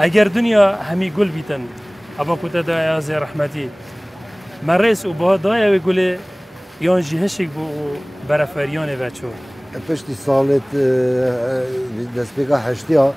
اگر دنیا همی گل بیتن، ابا کتا دا از رحمتی. من رئیس و با دای گل یان جهشک بو برفریان و چو پشتی سالت دست بگا هشتی ها،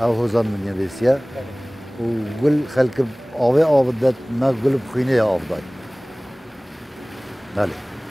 او هزار منیا دیسیه و گل خلک آوه آبدت ما گل بخینه آبدای بله.